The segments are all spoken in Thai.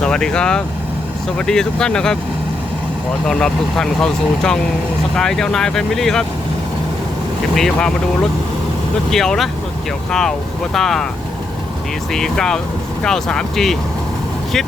สวัสดีครับ สวัสดีทุกท่านนะครับ ขอต้อนรับทุกท่านเข้าสู่ช่องสกายเจ้านายแฟมิลี่ครับคลิปนี้พามาดูรถรถเกี่ยวนะรถเกี่ยวข้าวคูเปต้า DC 9 93G คิด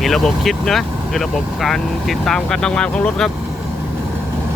มีระบบคิดนะคือระบบการติดตามการทำงานของรถครับ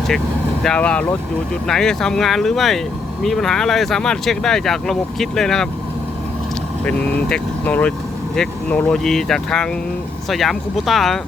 เช็คได้ว่ารถอยู่จุดไหนทำงานหรือไม่มีปัญหาอะไรสามารถเช็คได้จากระบบคิดเลยนะครับ เป็นเทคโนโลยี เทคโนโลยีจากทางสยามคูปต้าฮะ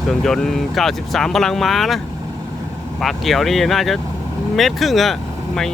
เครื่องยนต์ 93 พลังม้านะ ปากเกี่ยวนี่น่าจะเมตรครึ่งฮะไม่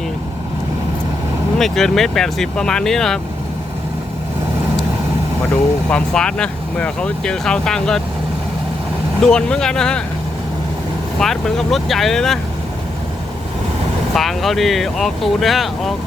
ไม่เกินเมตร 80 ประมาณนี้นะครับ มาดูความฟาสต์นะ เมื่อเขาเจอเข้าตั้งก็ด่วนเหมือนกันนะฮะฟาสต์เหมือนกับรถใหญ่เลยนะฟางเขานี่ออกตูดเลยฮะออก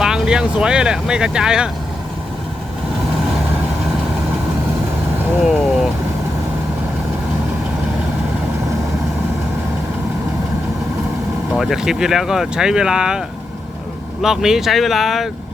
ฟางเรียงสวยเลยแหละ ไม่กระจายฮะ โอ้ต่อจากคลิปที่แล้วก็ใช้เวลาลอกนี้ใช้เวลา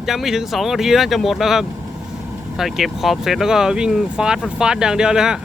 ยังไม่ถึง2นาทีนะจะหมดแล้วครับ ถ้าเก็บขอบเสร็จแล้วก็วิ่งฟาดฟาดอย่างเดียวเลยฮะ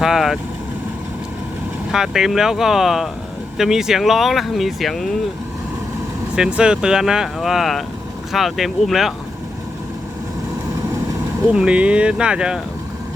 ถ้า ถ้าเต็มแล้วก็จะมีเสียงร้องนะ มีเสียง ซ็นเซอร์เตือนนะว่าข้าวเต็มอุ้มแล้ว อุ้มนี้น่าจะ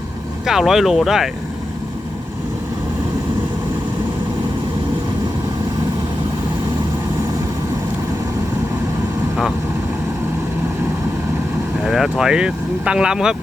900 โลได้อะเดี๋ยวถอยตั้งลำครับ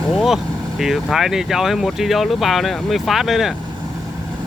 โอ้ ทีสุดท้ายนี่จะเอาให้หมดทีเดียวหรือเปล่าเนี่ยไม่ฟาดเลยเนี่ย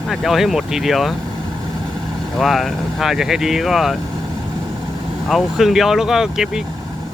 น่าจะเอาให้หมดทีเดียว แต่ว่าถ้าจะให้ดีก็ เอาครึ่งเดียวแล้วก็เก็บอีก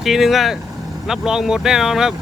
ทีนึงก็รับรองหมดแน่นอนครับ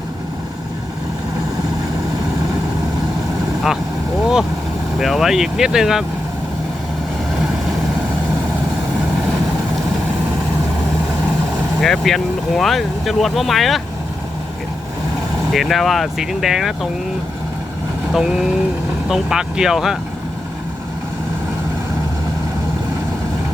อะโอ้เหลือไว้อีกนิดนึงครับแกเปลี่ยนหัวจรวดมาใหม่นะ เห็นได้ว่าสีแดงๆนะตรงตรงตรงปากเกี่ยวฮะ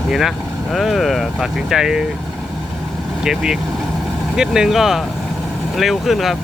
นี่นะเออตัดสินใจเก็บอีก นิดนึงก็เร็วขึ้นครับ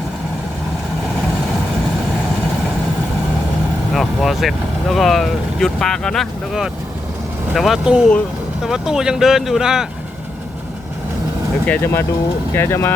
อาพอเสร็จแล้วก็หยุดปากก่อนนะ แล้วก็ แต่ว่าตู้แต่ว่าตู้ยังเดินอยู่นะฮะเดี๋ยวแกจะมาดูแกจะมา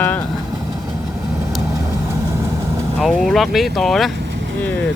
เอาล็อกนี้ต่อนะ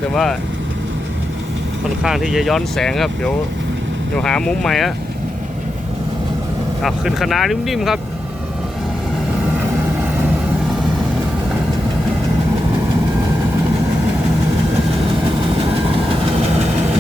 แต่ว่าค่อนข้างที่จะย้อนแสงครับ เดี๋ยวเดี๋ยวหามุมใหม่ฮะอะขึ้นคณะนิ่มๆครับ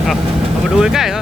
อะเอามาดูใกล้ๆครับ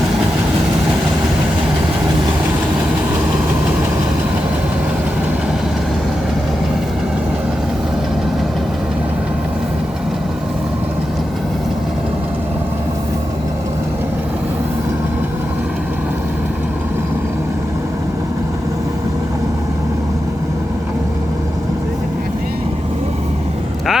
ฮะ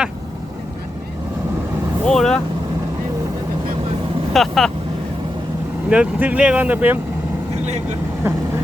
โอ้เหรอเดี๋ยวทึกเรียกกันแต่เปรมทึกเรียกกัน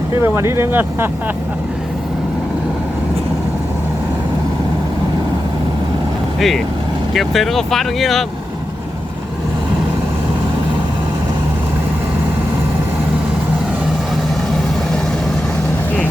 ทึกเรียกวันที่หนึงกันนี่เก็บเสร็จแล้วก็ฟาดอย่างนี้นะครับอืม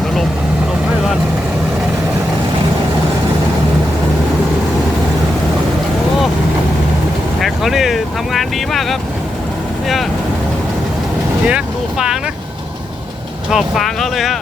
เดี๋ยวหลบหลบให้ก่อน โอ้แท็กเขา นี่ทำงานดีมากครับ เนี่ยเนี่ยดูฟางนะ ชอบฟางเขาเลยฮะ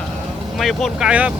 ไม่พ่นไกลครับ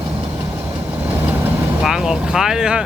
ฟางออกท้ายเลยฮะ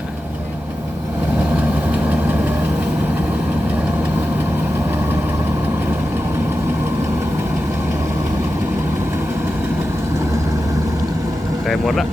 แต่หมดละ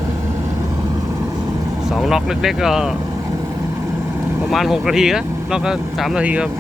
สองน็อกเล็กๆก็ประมาณ6นาทีครับนอกก็3นาทีครับ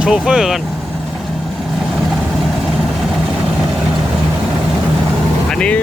โช เฟอร์กัน อันนี้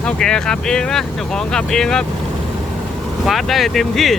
เท่าแก่ขับเองนะ เจ้าของขับเองครับฟาดได้เต็มที่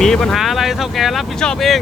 มีปัญหาอะไรเท่าแก่รับผิดชอบเอง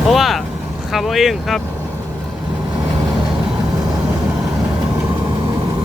เพราะว่าขับเอาเองครับ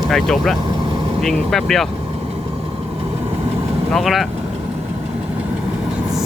ใกล้จบแล้วยิงแป๊บเดียวน็อกแล้ว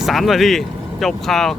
สามนาที จบข่าว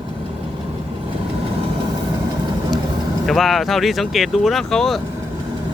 แต่ว่าเท่าที่สังเกตดูนะเขา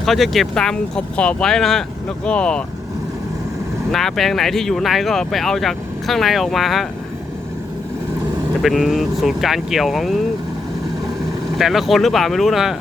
เขาจะเก็บตามขอบขอบๆไว้นะฮะ แล้วก็นาแปลงไหนที่อยู่ในก็ไปเอาจากข้างในออกมาฮะ จะเป็นสูตรการเกี่ยวของแต่ละคนหรือเปล่าไม่รู้นะฮะ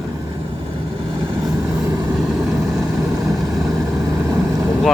ผมก็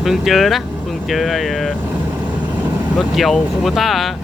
เพิ่งเจอนะ เพิ่งเจอไอ้รถเกี่ยวคูโบต้าฮะ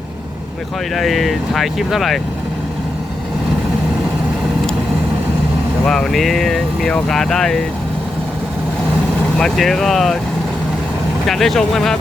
ไม่ค่อยได้ถ่ายคลิปเท่าไหร่ แต่ว่าวันนี้มีโอกาสได้ มาเจอก็จะได้ชมกันครับ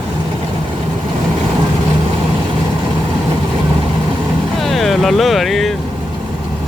เออลอเลอร์นี่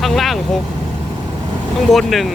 ข้างล่างหกข้างบนหนึ่ง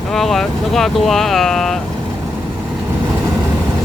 แล้วก็แล้วก็ตัว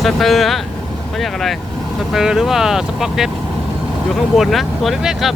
สเตอร์ฮะเขาเรียกอะไร สเตอร์หรือว่าสป็อกเก็ต อยู่ข้างบนนะ ตัวเล็กๆครับ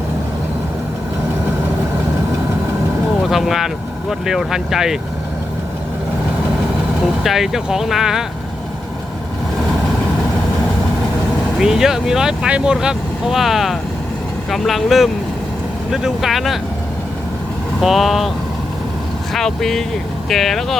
โอ้ทำงานรวดเร็วทันใจ ถูกใจเจ้าของนาฮะ มีเยอะมีน้อยไปหมดครับ เพราะว่ากำลังเริ่มฤดูกาลนะพอข้าวปีแก่แล้วก็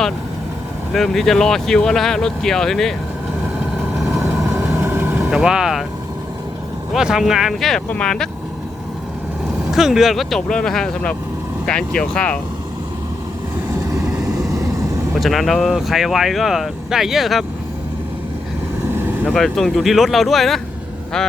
เริ่มที่จะรอคิวกันแล้วฮะรถเกี่ยวทีนี้ แต่ว่า ว่าทำงานแค่ประมาณสักครึ่งเดือนก็จบแล้วนะฮะสำหรับการเกี่ยวข้าว เพราะฉะนั้นเราใครไวก็ได้เยอะครับ แล้วก็ต้องอยู่ที่รถเราด้วยนะ ถ้า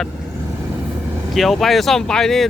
เกี่ยวไปซ่อมไปนี่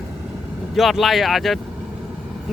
ยอดไล่อาจจะ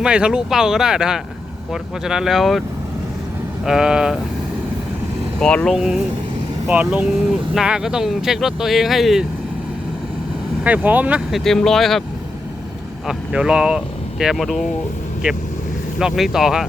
ไม่ทะลุเป้าก็ได้นะฮะ เพราะฉะนั้นแล้วก่อนลงก่อนลงนาก็ต้องเช็ครถตัวเองให้ ให้พร้อมนะ ให้เต็มร้อยครับอะเดี๋ยวรอแกมาดูเก็บล็อกนี้ต่อฮะ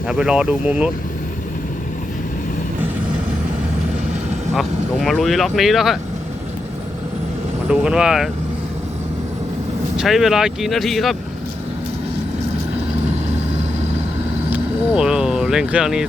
เดี๋ยวไปรอดูมุมนู้นเอาลงมาลุยล็อกนี้แล้วครับมาดูกันว่า ใช้เวลากี่นาทีครับโอ้เร่งเครื่องนี่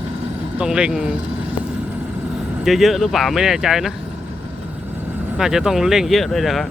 ต้องเร่งเยอะๆหรือเปล่าไม่แน่ใจนะ น่าจะต้องเร่งเยอะเลยนะครับ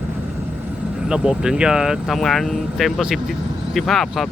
ระบบถึงจะทำงานเต็มประสิทธิภาพครับ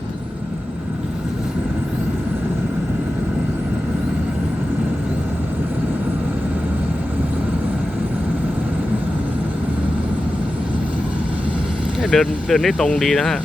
เดินเดินได้ตรงดีนะฮะ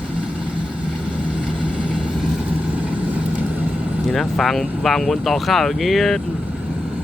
นี่นะฟางวางบนต่อข้าวอย่างนี้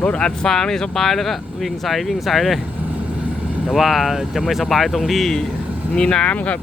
รถอัดฟางนี่สบายแล้วก็วิ่งใส่วิ่งใส่เลย แต่ว่าจะไม่สบายตรงที่มีน้ำครับ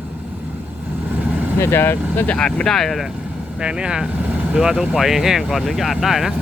น่าจะน่าจะอัดไม่ได้แล้วแหละแปลงนี้ฮะคือว่าต้องปล่อยให้แห้งก่อนถึงจะอัดได้นะ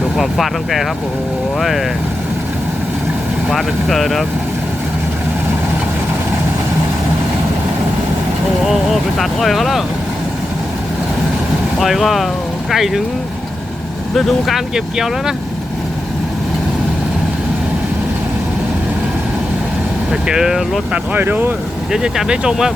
ดูความฟาดตั้งแต่ครับ โอ้โหฟาดเหลือเกินครับ โอ้โหโอ้ไปตัดอ้อยเขาแล้วอ้อยก็ใกล้ถึงฤดูการเก็บเกี่ยวแล้วนะ ถ้าเจอรถตัดอ้อยเดี๋ยวเดี๋ยวจะจัดให้ชมครับ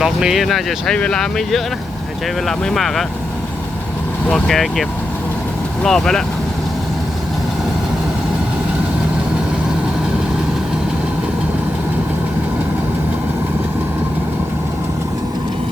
ดอกนี้น่าจะใช้เวลาไม่เยอะนะ ใช้เวลาไม่มากอะพราะว่าแกเก็บรอบไปแล้ว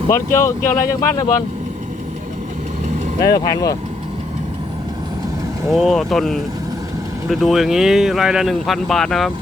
บอลเกี่ยวเกี่ยวอะไรจากบ้านเลยบอลได้ละพันบ่ อ้ต้นฤดูอย่างนี้รายละหนึ่งพันบาทนะครับ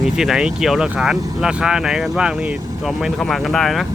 มีที่ไหนเกี่ยวราคาราคาไหนกันบ้างนี่คอมเมนต์เข้ามากันได้นะ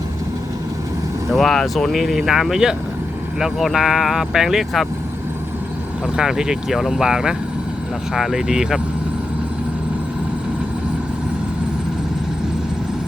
แต่ว่าโซนนี้นี่น้ำไม่เยอะ แล้วก็นาแปลงเล็กครับ ค่อนข้างที่จะเกี่ยวลำบากนะ ราคาเลยดีครับ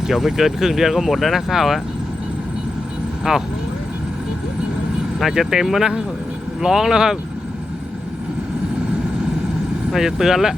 เกี่ยวไม่เกินครึ่งเดือนก็หมดแล้วนะข้าวอะเอาน่าจะเต็มแล้วนะ ร้องแล้วครับ น่าจะเตือนแล้ว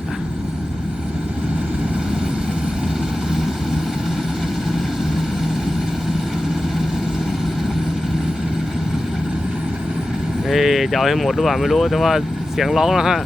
เอ้ยจะเอาให้หมดหรือเปล่าไม่รู้แต่ว่าเสียงร้องแล้วฮะ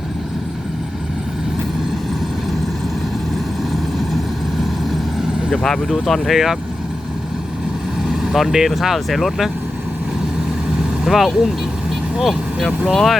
จะพาไปดูตอนเทครับ ตอนเดนข้าวเสร็จรถนะแต่ว่าอุ้ม โอ้เรียบร้อย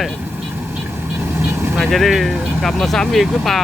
น่าจะได้กลับมาซ้ำอีกหรือเปล่า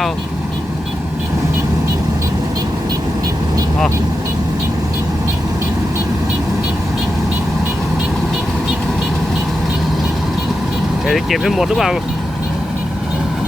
อ๋อเดี๋ยวจะเก็บให้หมดหรือเปล่า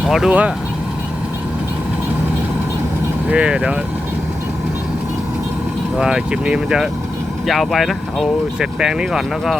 ขอดูฮะเอ๊เดี๋ยวว่าคลิปนี้มันจะยาวไปนะ เอาเสร็จแปลงนี้ก่อนแล้วก็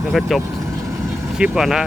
แล้วก็จบ คลิปก่อนนะ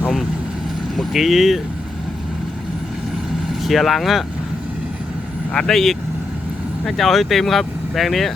เอาเมื่อกี้เคลียร์ลังฮะอัดได้อีก น่าจะเอาให้เต็มครับแปลงนี้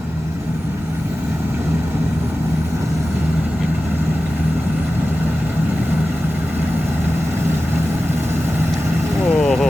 โอ้โห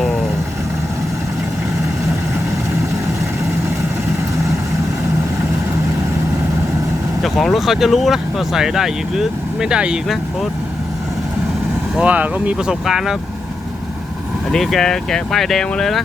เขาจะรู้นะว่าใส่ได้อีกหรือไม่ได้อีกนะเพราะเพราะว่าเขามีประสบการณ์นะครับ อันนี้แกแกะป้ายแดงมาเลยนะ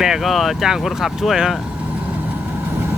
แรกๆก็จ้างคนขับช่วยฮะ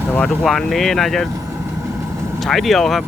แต่ว่าทุกวันนี้น่าจะฉายเดียวครับ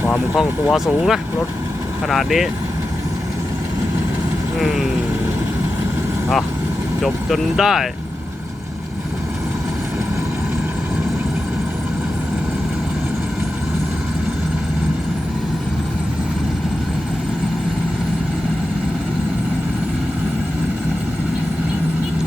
ความคล่องตัวสูงนะรถขนาดนี้ อืม อะ จบจนได้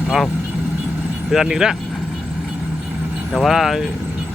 เอาเตือนอีกแล้วแต่ว่า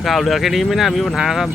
ก้าวเรือแค่นี้ไม่น่ามีปัญหาครับ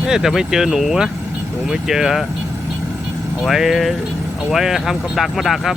เอ๊แต่ไม่เจอหนูนะ หนูไม่เจอฮะเอาไว้ เอาไว้ทำกับดักมาดักครับ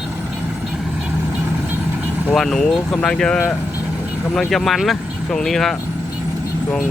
เพราะว่าหนูกำลังจะกำลังจะมันนะช่วงนี้ครับช่วง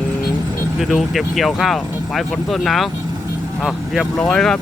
ฤดูเก็บเกี่ยวข้าวปลายฝนต้นหนาวเอาเรียบร้อยครับ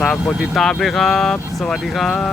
ฝากกดติดตามด้วยครับ สวัสดีครั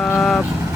บ